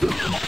Come on.